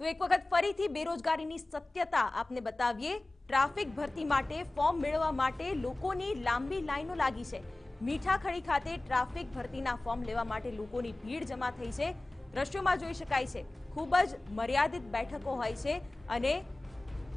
તો એક વખત ફરીથી બેરોજગારીની સત્યતા આપને બતાવીએ. ટ્રાફિક ભરતી માટે ફોર્મ મેળવવા માટે લોકોની લાંબી લાઈનો લાગી છે. મીઠાખડી ખાતે ટ્રાફિક ભરતીના ફોર્મ લેવા માટે લોકોની ભીડ જમા થઈ છે. દ્રશ્યોમાં જોઈ શકાય છે, ખૂબ જ મર્યાદિત બેઠકો હોય છે અને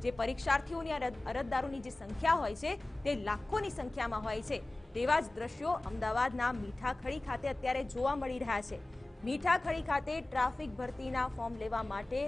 જે પરીક્ષાર્થીઓની અરજદારોની જે સંખ્યા હોય છે તે લાખોની સંખ્યામાં હોય છે. તેવા જ દ્રશ્યો અમદાવાદના મીઠાખડી ખાતે અત્યારે જોવા મળી રહ્યા છે. મીઠાખડી ખાતે ટ્રાફિક ભરતીના ફોર્મ લેવા માટે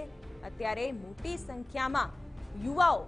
અત્યારે મોટી સંખ્યામાં યુવાઓ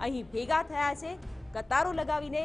અહીં ભેગા થયા છે, કતારો લગાવીને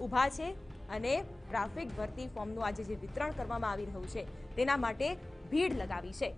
ઊભા છે અને ટ્રાફિક ભરતી ફોર્મનું આજે જે વિતરણ કરવામાં આવી રહ્યું છે, તેના માટે ભીડ લગાવી છે.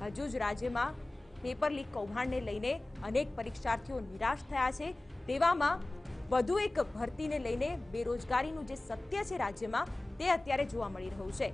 હજુ જ રાજ્યમાં પેપર લીક કૌભાંડને લઈને અનેક પરીક્ષાર્થીઓ નિરાશ થયા છે, તેવામાં વધુ એક ભરતીને લઈને બેરોજગારીનું જે સત્ય છે રાજ્યમાં, તે અત્યારે જોવા મળી રહ્યું છે.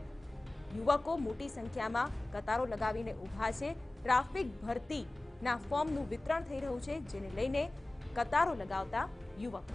યુવકો મોટી સંખ્યામાં કતારો લગાવીને ઊભા છે ટ્રાફિક ભરતીના ફોર્મનું વિતરણ થઈ રહ્યું છે, જેને લઈને કતારો લગાવતા યુવકો.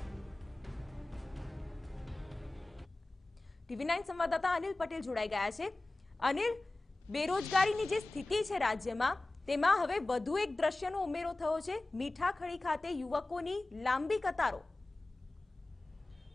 ટીવી નાઇન સંવાદદાતા અનિલ પટેલ જોડાઈ ગયા છે. અનિલ, બેરોજગારીની જે સ્થિતિ છે રાજ્યમાં, તેમાં હવે વધુ એક દ્રશ્યનો ઉમેરો થયો છે. મીઠાખડી ખાતે યુવકોની લાંબી કતારો.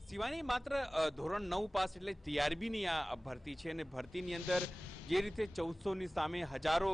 શિવાની માત્ર ધોરણ નવ પાસ એટલે ટીઆરબીની આ ભરતી છે અને ભરતીની અંદર જે રીતે ચૌદસોની સામે હજારો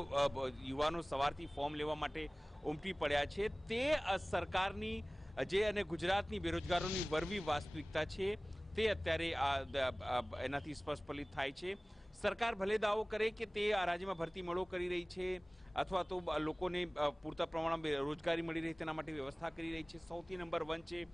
યુવાનો સવારથી ફોર્મ લેવા માટે ઉમટી પડ્યા છે, તે સરકારની જે અને ગુજરાતની બેરોજગારોની વરવી વાસ્તવિકતા છે, તે અત્યારે આ એનાથી સ્પષ્ટફલિત થાય છે. સરકાર ભલે દાવો કરે કે તે આ રાજ્યમાં ભરતી મળો કરી રહી છે, અથવા તો લોકોને પૂરતા પ્રમાણમાં રોજગારી મળી રહી તેના માટે વ્યવસ્થા કરી રહી છે. સૌથી નંબર વન છે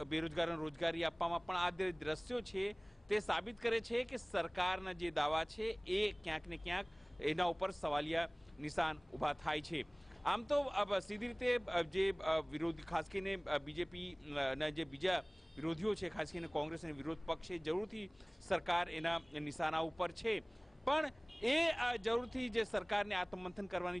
બેરોજગારોને રોજગારી આપવામાં પણ આ દ્રશ્યો છે તે સાબિત કરે છે કે સરકારના જે દાવા છે એ ક્યાંક ને ક્યાંક એના ઉપર સવાલિયા નિશાન ઊભા થાય છે. આમ તો સીધી રીતે જે વિરોધ, ખાસ કરીને બીજેપીના જે બીજા વિરોધીઓ છે, ખાસ કરીને કોંગ્રેસ અને વિરોધ પક્ષ છે, જરૂરથી સરકાર એના નિશાના ઉપર છે. પણ એ જરૂરથી જે સરકારને આત્મમંથન કરવાની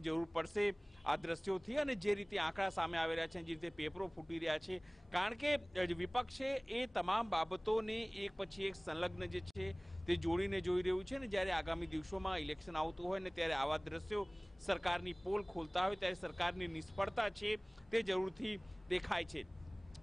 જરૂર પડશે આ દ્રશ્યોથી અને જે રીતે આંકડા સામે આવી રહ્યા છે જે રીતે પેપરો ફૂટી રહ્યા છે કારણ કે વિપક્ષ એ તમામ બાબતોને એક પછી એક સંલગ્ન જે છે તે જોડીને જોઈ રહ્યું છે ને જ્યારે આગામી દિવસોમાં ઇલેક્શન આવતું હોય ને ત્યારે આવા દ્રશ્યો સરકારની પોલ ખોલતા હોય ત્યારે સરકારની નિષ્ફળતા છે તે જરૂરથી દેખાય છે.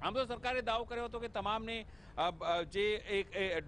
આમ તો સરકારે દાવો કર્યો હતો કે તમામને જે એક અ,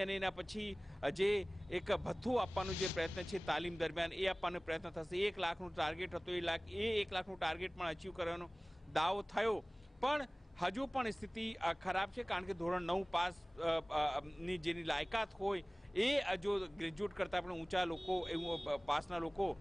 અને એના પછી જે એક ભથ્થું આપવાનું જે પ્રયત્ન છે તાલીમ દરમિયાન, એ આપવાનો પ્રયત્ન થશે. એક લાખનું ટાર્ગેટ હતું, એ લાખ, એ એક લાખનું ટાર્ગેટ પણ અચીવ કરવાનો દાવો થયો. પણ હજુ પણ સ્થિતિ ખરાબ છે, કારણ કે ધોરણ નવ પાસની જેની લાયકાત હોય, એ જો ગ્રેજ્યુએટ કરતાં પણ ઊંચા લોકો, એવું પાસના લોકો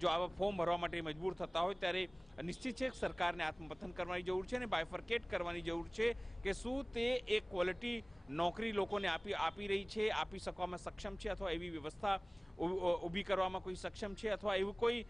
જો આવા ફોર્મ ભરવા માટે મજબૂર થતા હોય, ત્યારે નિશ્ચિત છે કે સરકારને આત્મપથન કરવાની જરૂર છે અને બાયફર્કેટ કરવાની જરૂર છે કે શું તે એક ક્વોલિટી નોકરી લોકોને આપી આપી રહી છે, આપી શકવામાં સક્ષમ છે અથવા એવી વ્યવસ્થા ઊભી કરવામાં કોઈ સક્ષમ છે અથવા એવું કોઈ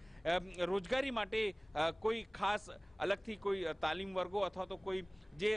રોજગારી માટે કોઈ ખાસ અલગથી કોઈ તાલીમ વર્ગો અથવા તો કોઈ જે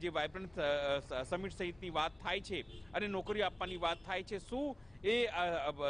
જે વાયબ્રન્ટ સમિટ સહિતની વાત થાય છે અને નોકરી આપવાની વાત થાય છે, શું એ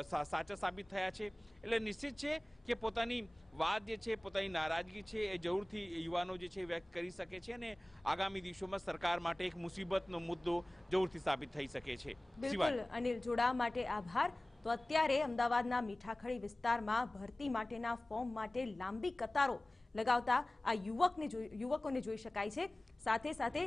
સાચા સાબિત થયા છે? એટલે નિશ્ચિત છે કે પોતાની વાત જે છે પોતાની નારાજગી છે એ જરૂરથી યુવાનો જે છે વ્યક્ત કરી શકે છે અને આગામી દિવસોમાં સરકાર માટે એક મુસીબતનો મુદ્દો જરૂરથી સાબિત થઈ શકે છે. બિલકુલ. અનિલ જોડાવા માટે આભાર. તો અત્યારે અમદાવાદના મીઠાખડી વિસ્તારમાં ભરતી માટેના ફોર્મ માટે લાંબી કતારો લગાવતા આ યુવકને યુવકોને જોઈ શકાય છે. સાથે સાથે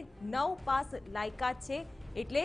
નવ પાસ લાયકાત છે એટલે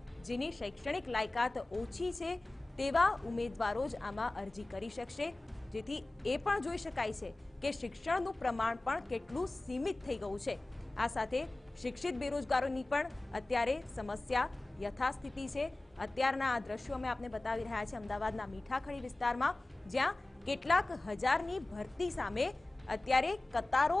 જેની શૈક્ષણિક લાયકાત ઓછી છે તેવા ઉમેદવારો જ આમાં અરજી કરી શકશે. જેથી એ પણ જોઈ શકાય છે કે શિક્ષણનું પ્રમાણ પણ કેટલું સીમિત થઈ ગયું છે. આ સાથે શિક્ષિત બેરોજગારોની પણ અત્યારે સમસ્યા યથાસ્થિતિ છે. અત્યારના આ દ્રશ્યો અમે આપને બતાવી રહ્યા છે અમદાવાદના મીઠાખડી વિસ્તારમાં, જ્યાં કેટલાક હજારની ભરતી સામે અત્યારે કતારો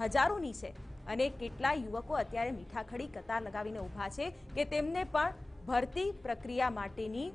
હજારોની છે અને કેટલા યુવકો અત્યારે મીઠાખડી કતાર લગાવીને ઊભા છે કે તેમને પણ ભરતી પ્રક્રિયા માટેની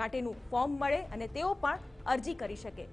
માટેનું ફોર્મ મળે અને તેઓ પણ અરજી કરી શકે.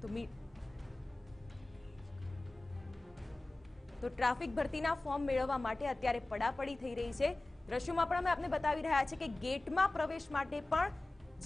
તો તો ટ્રાફિક ભરતીના ફોર્મ મેળવવા માટે અત્યારે પડાપડી થઈ રહી છે. દ્રશ્યોમાં પણ અમે આપને બતાવી રહ્યા છે કે ગેટમાં પ્રવેશ માટે પણ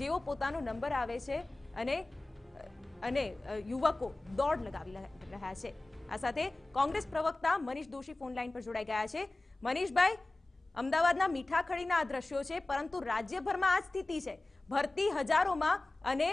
જેઓ પોતાનો નંબર આવે છે અને અને યુવકો દોડ લગાવી રહ્યા છે. આ સાથે કોંગ્રેસ પ્રવક્તા મનીષ દોશી ફોન લાઈન પર જોડાઈ ગયા છે. મનીષભાઈ અમદાવાદના મીઠાખડીના આ દ્રશ્યો છે, પરંતુ રાજ્યભરમાં આ સ્થિતિ છે. ભરતી હજારોમાં અને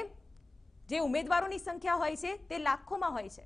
જે ઉમેદવારોની સંખ્યા હોય છે, તે લાખોમાં હોય છે.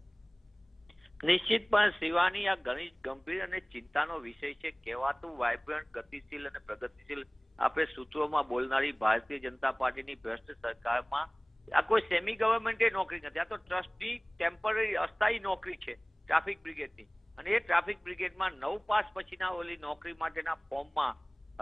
નિશ્ચિત શિવાની આ ઘણી ગંભીર અને ચિંતાનો વિષય છે. કહેવાતું વાયબ્રન્ટ ગતિશીલ અને પ્રગતિશીલ આપણે સૂત્રોમાં બોલનારી ભારતીય જનતા પાર્ટીની ભ્રષ્ટ સરકારમાં આ કોઈ સેમી ગવર્મેન્ટે નોકરી નથી. આ તો ટ્રસ્ટી ટેમ્પરરી અસ્થાયી નોકરી છે ટ્રાફિક બ્રિગેડની અને એ ટ્રાફિક બ્રિગેડમાં નવ પાસ પછીના ઓલી નોકરી માટેના ફોર્મમાં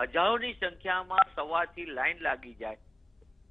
હજારોની સંખ્યામાં સવારથી લાઈન લાગી જાય.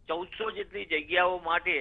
ચૌદસો જેટલી જગ્યાઓ માટે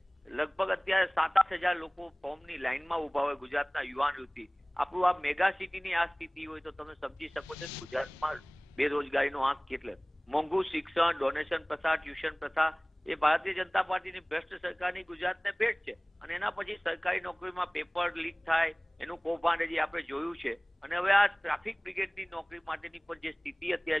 લગભગ અત્યારે સાત આઠ હજાર લોકો ફોર્મની લાઈનમાં ઊભા હોય ગુજરાતના યુવાન યુવતી. આપણું આ મેગા સિટીની આ સ્થિતિ હોય તો તમે સમજી શકો છો ગુજરાતમાં બેરોજગારીનો આંક કેટલે મોંઘું શિક્ષણ, ડોનેશન પ્રથા, ટ્યુશન પ્રથા એ ભારતીય જનતા પાર્ટીની ભ્રષ્ટ સરકારની ગુજરાતને ભેટ છે. અને એના પછી સરકારી નોકરીમાં પેપર લીક થાય, એનું કૌભાંડ હજી આપણે જોયું છે. અને હવે આ ટ્રાફિક બ્રિગેડની નોકરી માટેની પણ જે સ્થિતિ અત્યારે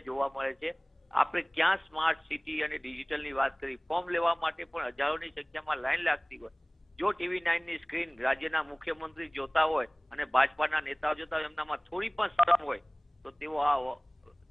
જોવા મળે છે, આપણે ક્યાં સ્માર્ટ સિટી અને ડિજિટલની વાત કરી, ફોર્મ લેવા માટે પણ હજારોની સંખ્યામાં લાઈન લાગતી હોય. જો ટીવી નાઇનની સ્ક્રીન રાજ્યના મુખ્યમંત્રી જોતા હોય અને ભાજપાના નેતાઓ જોતા હોય, એમનામાં થોડી પણ શરમ હોય, તો તેઓ આ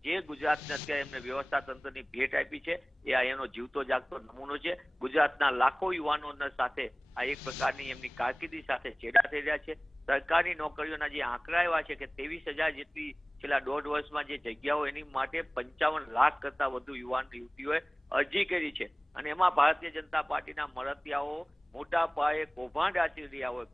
જે ગુજરાતને અત્યારે એમને વ્યવસ્થા તંત્રની ભેટ આપી છે, એ આ એનો જીવતો જાગતો નમૂનો છે. ગુજરાતના લાખો યુવાનોના સાથે આ એક પ્રકારની એમની કારકિર્દી સાથે ચેડા થઈ રહ્યા છે. સરકારી નોકરીઓના જે આંકડા એવા છે કે ત્રેવીસ હજાર જેટલી છેલ્લા દોઢ વર્ષમાં જે જગ્યાઓ એની માટે પંચાવન લાખ કરતા વધુ યુવાન યુવતીઓએ અરજી કરી છે. અને એમાં ભારતીય જનતા પાર્ટીના મળતિયાઓ, મોટા પાયે કૌભાંડ આચરી રહ્યા હોય,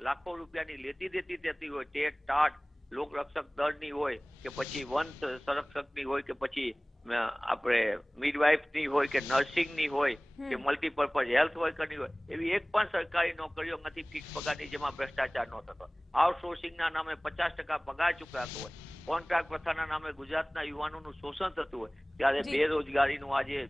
લાખો રૂપિયાની લેતી દેતી થતી હોય, ટેટ, ટાટ લોકરક્ષક દળની હોય કે પછી વન સંરક્ષકની હોય કે પછી આપણે મિડવાઇફની હોય કે નર્સિંગની હોય કે મલ્ટીપર્પઝ હેલ્થ વર્કરની હોય એવી એક પણ સરકારી નોકરીઓ નથી ફિક્સ પગારની જેમાં ભ્રષ્ટાચાર ન થતો. આઉટસોર્સિંગના નામે પચાસ ટકા પગાર ચૂકવાતો હોય કોન્ટ્રાક્ટ પ્રથાના નામે ગુજરાતના યુવાનોનું શોષણ થતું હોય ત્યારે બેરોજગારીનું આ જે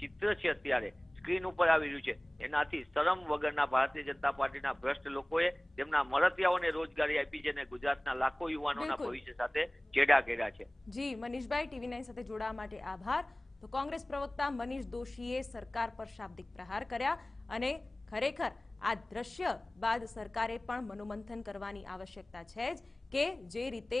ચિત્ર છે અત્યારે. સ્ક્રીન ઉપર આવી રહ્યું છે. એનાથી શરમ વગરના ભારતીય જનતા પાર્ટીના ભ્રષ્ટ લોકોએ તેમના મરતિયાઓને રોજગારી આપી છે અને ગુજરાતના લાખો યુવાનોના ભવિષ્ય સાથે ચેડા કર્યા છે. જી મનીષભાઈ ટીવી નાઇન સાથે જોડાવા માટે આભાર. તો કોંગ્રેસ પ્રવક્તા મનીષ દોશીએ સરકાર પર શાબ્દિક પ્રહાર કર્યા અને ખરેખર આ દ્રશ્ય બાદ સરકારે પણ મનોમંથન કરવાની આવશ્યકતા છે જ કે જે રીતે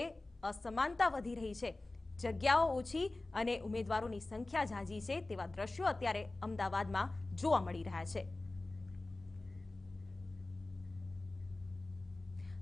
અસમાનતા વધી રહી છે. જગ્યાઓ ઓછી અને ઉમેદવારોની સંખ્યા ઝાંઝી છે તેવા દ્રશ્યો અત્યારે અમદાવાદમાં જોવા મળી રહ્યા છે.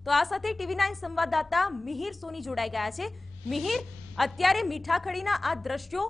તો આ સાથે ટીવી નાઇન સંવાદદાતા મિહિર સોની જોડાઈ ગયા છે. મિહિર, અત્યારે મીઠાખડીના આ દ્રશ્યો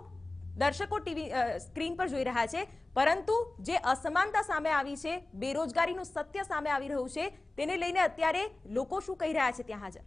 દર્શકો ટીવી સ્ક્રીન પર જોઈ રહ્યા છે. પરંતુ જે અસમાનતા સામે આવી છે, બેરોજગારીનું સત્ય સામે આવી રહ્યું છે, તેને લઈને અત્યારે લોકો શું કહી રહ્યા છે ત્યાં હાજર?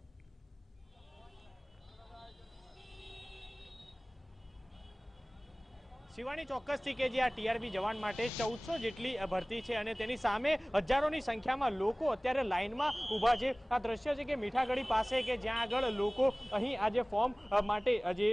શિવાણી ચોક્કસથી કે જે આ ટીઆરબી જવાન માટે ચૌદસો જેટલી ભરતી છે અને તેની સામે હજારોની સંખ્યામાં લોકો અત્યારે લાઇનમાં ઊભા છે. આ દ્રશ્ય છે કે મીઠાગઢી પાસે કે જ્યાં આગળ લોકો અહીં આજે ફોર્મ માટે જે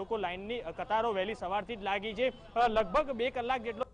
લોકો લાઇનની કતારો વહેલી સવારથી જ લાગી છે. લગભગ બે કલાક જેટલો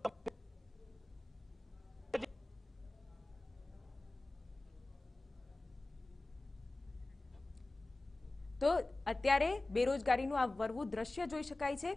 તો અત્યારે બેરોજગારીનું આ વરવું દ્રશ્ય જોઈ શકાય છે.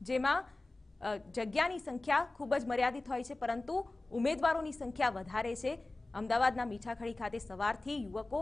જેમાં જગ્યાની સંખ્યા ખૂબ જ મર્યાદિત હોય છે, પરંતુ ઉમેદવારોની સંખ્યા વધારે છે. અમદાવાદના મીઠાખડી ખાતે સવારથી યુવકો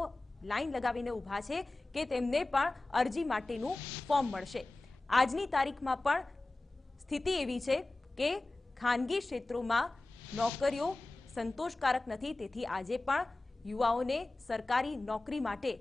લાઈન લગાવીને ઊભા છે કે તેમને પણ અરજી માટેનું ફોર્મ મળશે. આજની તારીખમાં પણ સ્થિતિ એવી છે કે ખાનગી ક્ષેત્રોમાં નોકરીઓ સંતોષકારક નથી, તેથી આજે પણ યુવાઓને સરકારી નોકરી માટે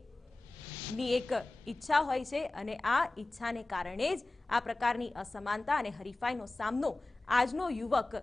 ની એક ઈચ્છા હોય છે અને આ ઈચ્છાને કારણે જ આ પ્રકારની અસમાનતા અને હરીફાઈનો સામનો આજનો યુવક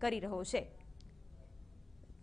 કરી રહ્યો છે.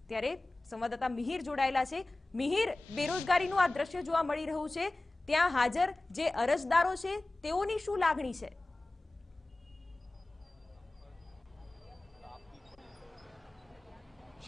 ત્યારે સંવાદદાતા મિહિર જોડાયેલા છે. મિહિર, બેરોજગારીનું આ દ્રશ્ય જોવા મળી રહ્યું છે. ત્યાં હાજર જે અરજદારો છે, તેઓની શું લાગણી છે?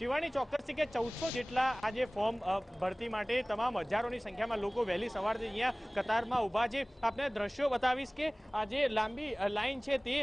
શિવાણી ચોક્કસથી કે ચૌદસો જેટલા આજે ફોર્મ ભરતી માટે તમામ હજારોની સંખ્યામાં લોકો વહેલી સવારથી અહીંયા કતારમાં ઊભા છે. આપને દ્રશ્યો બતાવીશ કે આ જે લાંબી લાઇન છે તે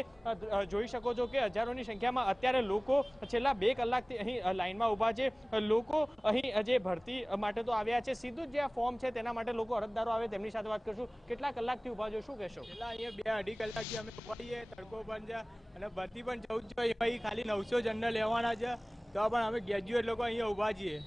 જોઈ શકો છો કે હજારોની સંખ્યામાં અત્યારે લોકો છેલ્લા બે કલાકથી અહીં લાઇનમાં ઊભા છે. લોકો અહીં જે ભરતી માટે તો આવ્યા છે. સીધું જ જે આ ફોર્મ છે તેના માટે લોકો અરજદારો આવે તેમની સાથે વાત કરશું. કેટલા કલાકથી ઊભા છો? શું કહેશો? પહેલાં અહીંયા બે અઢી કલાકથી અમે ઊભા છીએ. તડકો પણ છે અને ભરતી પણ જોઈએ. અહીં ખાલી નવસો જનરલ લેવાના છે. તો પણ અમે ગ્રેજ્યુએટ લોકો અહીંયા ઊભા છીએ.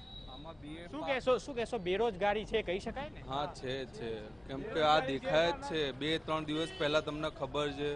શું કહેશો શું કહેશો? બેરોજગારી છે કહી શકાય ને? હા છે છે. કેમ કે આ દેખાય જ છે. બે ત્રણ દિવસ પહેલા તમને ખબર છે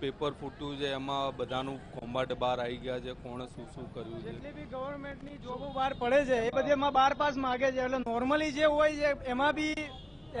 પેપર ફૂટ્યું છે એમાં બધાનું કોમ્બાટ બહાર આવી ગયા છે કોણે શું શું કર્યું છે. જેટલી બી ગવર્મેન્ટની જોબો બહાર પડે છે એ બધી એમાં બાર પાસ માગે છે. એટલે નોર્મલી જે હોય છે એમાં બી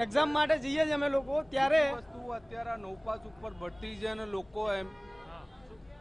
એક્ઝામ માટે જઈએ છીએ અમે લોકો. ત્યારે વસ્તુ અત્યારે નવપાસ ઉપર ભરતી છે અને લોકો એમ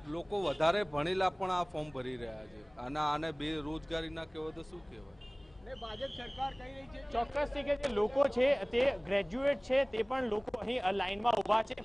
લોકો વધારે ભણેલા પણ આ ફોર્મ ભરી રહ્યા છે. અને આને બેરોજગારી ના કહેવાય તો શું કહેવાય? ને ભાજપ સરકાર કહી રહી છે? ચોક્કસથી કે જે લોકો છે તે ગ્રેજ્યુએટ છે તે પણ લોકો અહીં લાઈનમાં ઊભા છે.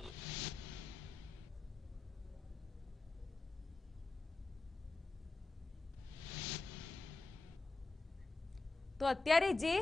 તો અત્યારે જે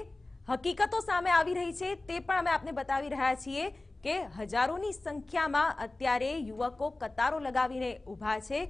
હકીકતો સામે આવી રહી છે તે પણ અમે આપને બતાવી રહ્યા છીએ. કે હજારોની સંખ્યામાં અત્યારે યુવકો કતારો લગાવીને ઊભા છે.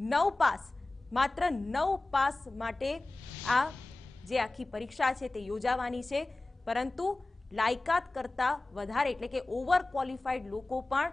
નવ પાસ, માત્ર નવ પાસ માટે આ જે આખી પરીક્ષા છે તે યોજાવાની છે. પરંતુ લાયકાત કરતાં વધારે એટલે કે ઓવર ક્વોલિફાઈડ લોકો પણ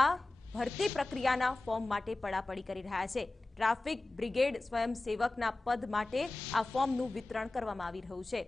આ ભરતી પ્રક્રિયાના ફોર્મ માટે પડાપડી કરી રહ્યા છે. ટ્રાફિક બ્રિગેડ સ્વયંસેવકના પદ માટે આ ફોર્મનું વિતરણ કરવામાં આવી રહ્યું છે.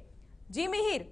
જી મિહિર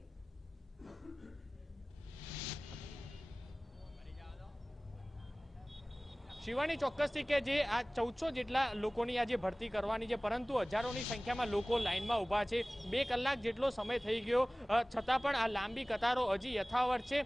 શિવાની ચોક્કસથી કે જે આ ચૌદસો જેટલા લોકોની આજે ભરતી કરવાની છે, પરંતુ હજારોની સંખ્યામાં લોકો લાઇનમાં ઊભા છે. બે કલાક જેટલો સમય થઈ ગયો છતાં પણ આ લાંબી કતારો હજી યથાવત છે.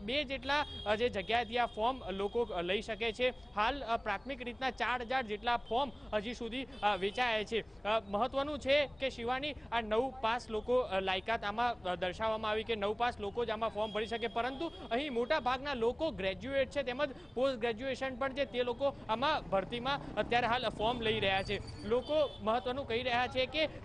બે જેટલા જે જગ્યાએથી આ ફોર્મ લોકો લઈ શકે છે. હાલ પ્રાથમિક રીતના ચાર જેટલા ફોર્મ હજી સુધી વેચાયા છે. મહત્વનું છે કે શિવાની આ નવ પાસ લોકો લાયકાત આમાં દર્શાવવામાં આવી કે નવ પાસ લોકો જ આમાં ફોર્મ ભરી શકે. પરંતુ અહીં મોટા ભાગના લોકો ગ્રેજ્યુએટ છે, તેમજ પોસ્ટ ગ્રેજ્યુએશન પણ છે તે લોકો આમાં ભરતીમાં અત્યારે હાલ ફોર્મ લઈ રહ્યા છે. લોકો મહત્વનું કહી રહ્યા છે કે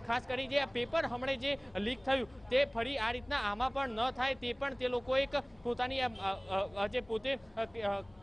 ખાસ કરી જે આ પેપર હમણે જે લીક થયું તે ફરી આ રીતના આમાં પણ ન થાય તે પણ તે લોકો એક પોતાની જે પોતે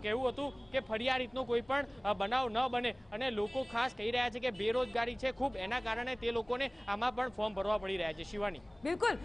કહેવું હતું કે ફરી આ રીતનો કોઈ પણ બનાવ ન બને. અને લોકો ખાસ કહી રહ્યા છે કે બેરોજગારી છે ખૂબ, એના કારણે તે લોકોને આમાં પણ ફોર્મ ભરવા પડી રહ્યા છે. શિવાની. બિલકુલ.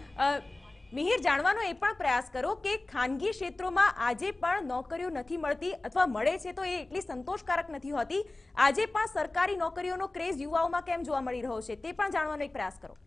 મિહિર, જાણવાનો એ પણ પ્રયાસ કરો કે ખાનગી ક્ષેત્રોમાં આજે પણ નોકરીઓ નથી મળતી અથવા મળે છે તો એ એટલી સંતોષકારક નથી હોતી. આજે પણ સરકારી નોકરીઓનો ક્રેઝ યુવાઓમાં કેમ જોવા મળી રહ્યો છે તે પણ જાણવાનો એક પ્રયાસ કરો.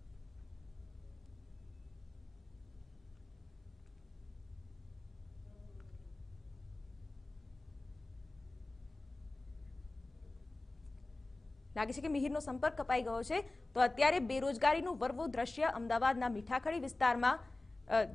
લાગે છે કે મિહિરનો સંપર્ક કપાઈ ગયો છે. તો અત્યારે બેરોજગારીનું વરવું દ્રશ્ય અમદાવાદના મીઠાખડી વિસ્તારમાં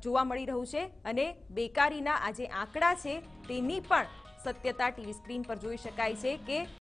જોવા મળી રહ્યું છે અને બેકારીના આ જે આંકડા છે, તેની પણ સત્યતા ટીવી સ્ક્રીન પર જોઈ શકાય છે કે